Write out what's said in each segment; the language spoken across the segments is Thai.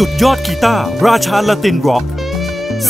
สุดยอดกีตาร์ราชาลาตินร็อก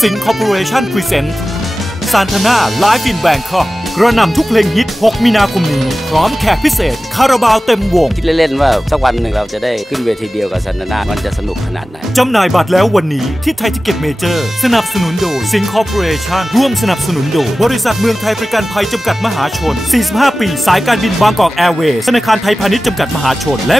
สิงห์คอร์ปอเรชั่น presents Santana Live in Bangkok กระหน่ำทุกเพลงฮิต 6 มีนาคมนี้ พร้อมแขกพิเศษ คาราบาวเต็มวง คิดเล่น ๆ ว่า สักวันหนึ่งเราจะได้ขึ้นเวทีเดียวกับซานตานา มันจะสนุกขนาดไหน จำหน่ายบัตรแล้ววันนี้ที่ไทยทิคเก็ตเมเจอร์ สนับสนุนโดยสิงห์คอร์ปอเรชั่นร่วมสนับสนุนโดย บริษัทเมืองไทยประกันภัยจำกัดมหาชน 45 ปี สายการบินบางกอกแอร์เวย์ธนาคารไทยพาณิชย์จำกัดมหาชน และ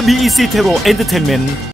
BEC t e r o Entertainment